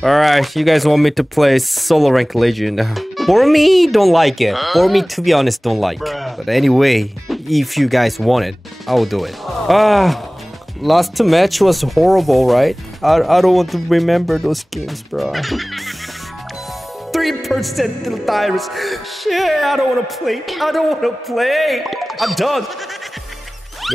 Alright, you guys want me to play solo rank legend. For me, don't like it. For me, to be honest, don't like it. But anyway, if you guys want it, I will do it. Ah, last match was horrible, right? I, I don't want to remember those games, bro. 3% till tyrus. Shit, I don't want to play. I don't want to play. I'm done.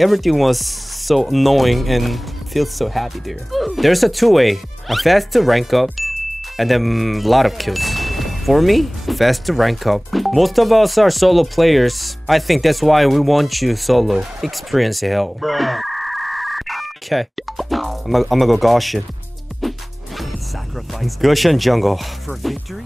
Everything was so annoying and feels so happy there. There's a two-way. A fast rank up and then a lot of kills. For me, fast to rank up. Most of us are solo players. I think that's why we want you solo. Experience hell. Okay. I'm gonna, go Gusion. Sacrifice jungle. for victory?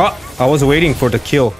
Oh, I was waiting for the kill.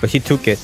But he took it.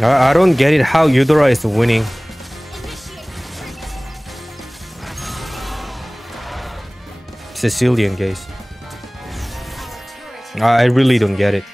I, I don't get it how Eudora is winning. Cecilion guys. I really don't get it.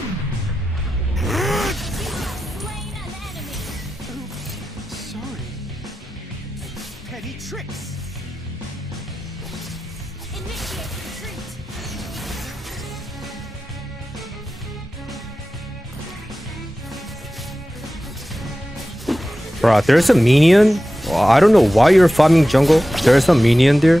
Bro, there's a minion. I don't know why you're farming jungle. There's a minion there.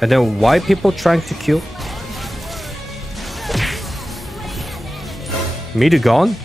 And then why people trying to kill? Mid gone?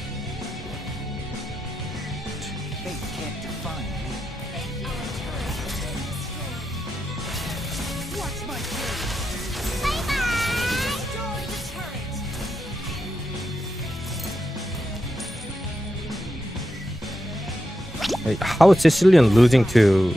How is Cecilion losing to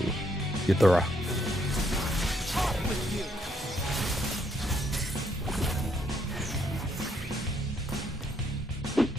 Eudora?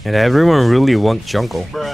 And everyone really want jungle. Run!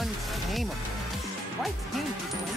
Why tame people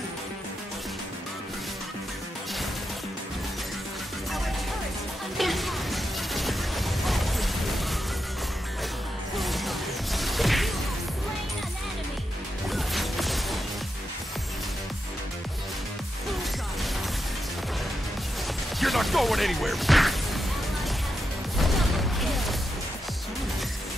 You're not going anywhere!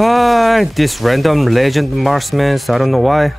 Ah, this random legend marksman. I don't know why.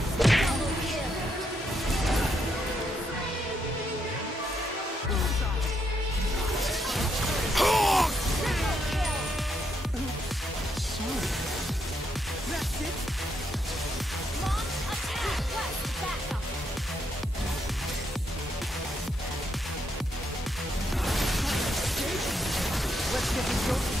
My choice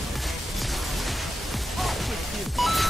is in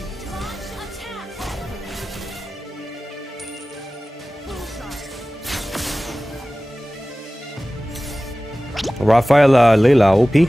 Rafael uh, Layla OP.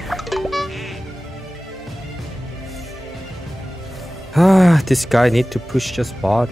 Ah, this guy need to push just bot.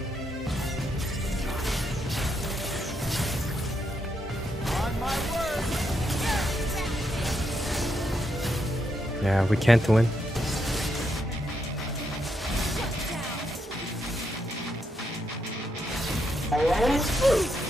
Yeah, we can't win.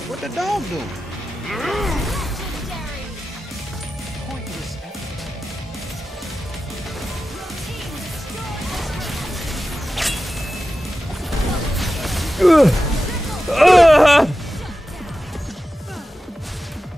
What the dog do?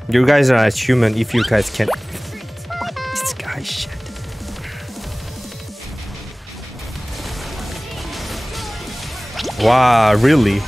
You guys are as human if you guys can. This guy shit. Wow, really?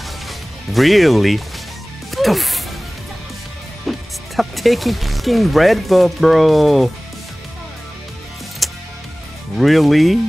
Really? What the f- Stop taking fucking Red Bull, bro. Really?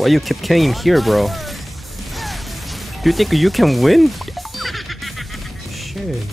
Why you keep killing here, bro? Do you think you can win? Shit.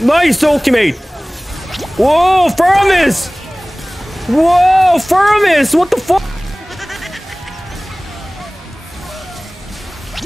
Nice ultimate! Whoa, Faramis! Whoa, Faramis! What the fuck?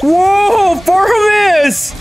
Whoa, Faramis!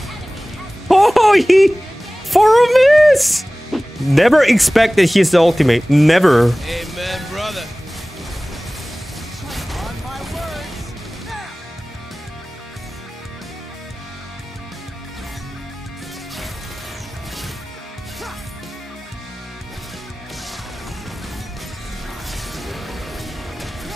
Oh, he... Faramis! Never expected he's the ultimate. Never. Amen, brother. On my words.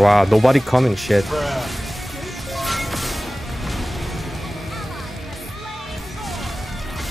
Wow, nobody coming, shit.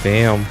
Damn.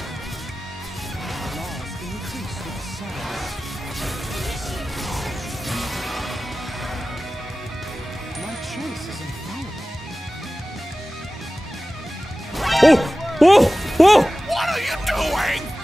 Oh! Whoa! Whoa! What are you doing?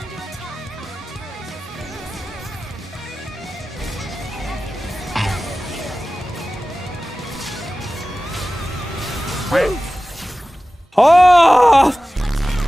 Oh!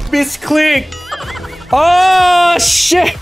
Misclick! Oh, shit!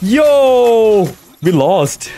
Yo! We lost.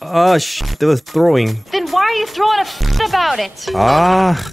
Ah, shit. They was throwing. Then why are you throwing a about it? Ah.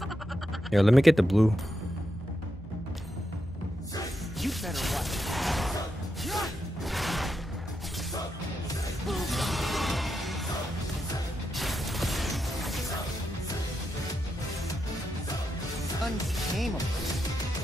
Yeah, let me get the blue.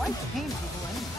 Why tame people anyway?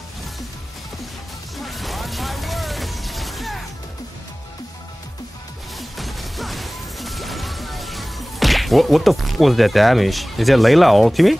What, what the f was that damage? Is that Layla ultimate?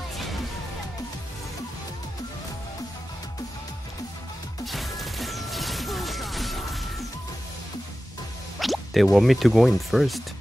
They want me to go in first.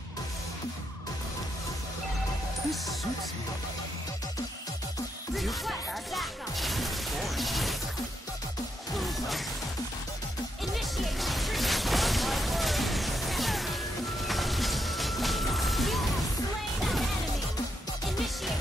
This suits me.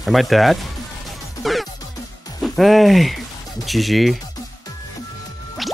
Am I dead? Hey, GG.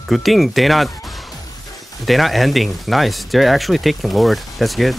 Good thing they're not they're not ending. Nice. They're actually taking Lord. That's good.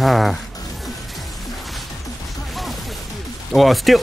Ah. Oh, still.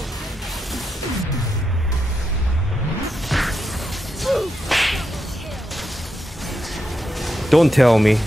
Don't tell me.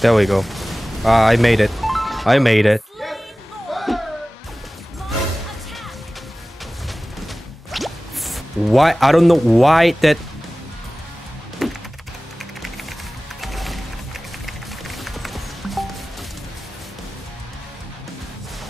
There we go. Ah, I made it. I made it. Why? I don't know why that.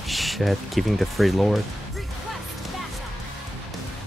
Shit, giving the free lord.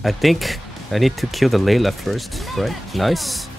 I think I need to kill the Layla first, right? Nice.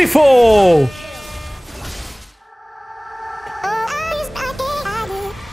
Beautiful!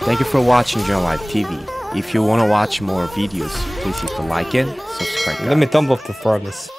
Thank you for watching John Live TV. If you want to watch more videos, please hit the like and subscribe. Let me thumb up the farmers.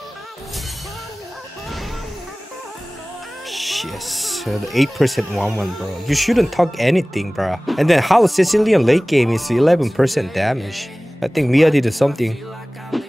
Yes, the 8% 1-1, bro. You shouldn't talk anything, bro. And then how Cecilion late game is 11% damage. I think Mia did something.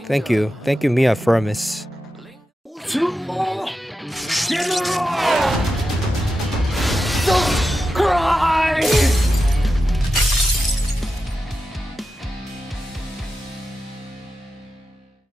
Thank you. Thank you, Mia Faramis.